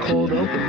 cold open.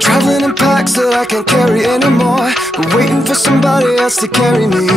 Traveling in packs that I can't carry anymore. Waiting for somebody else to carry me.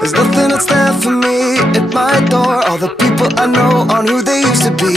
There's nothing that's there for me at my door. All the people I know aren't who they used to be.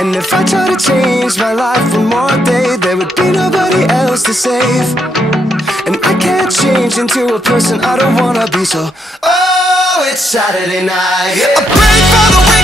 And if I try to change my life one more day, there would be nobody else to save. Can't change into a person I don't wanna be. So, oh, it's Saturday night. I pray for the wicked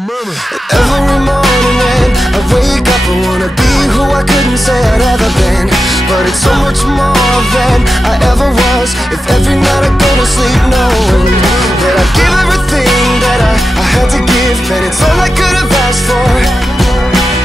Every morning when I wake up, I wanna be who I couldn't say I'd ever been. But it's so much more than I ever was. If every night I go to sleep knowing that I give everything that I, I had to give, then it's all I could have asked for.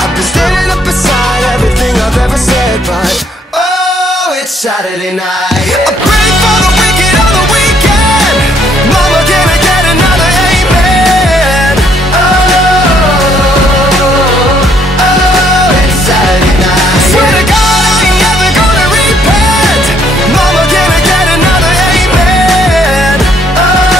I've been standing up beside everything I've ever said, but oh, it's Saturday night. I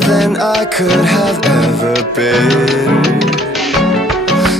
than I could have ever been.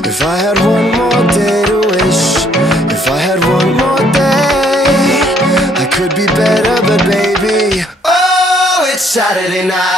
If I had one more day to wish, if I had one more day, I could be better, but baby, oh, it's Saturday night.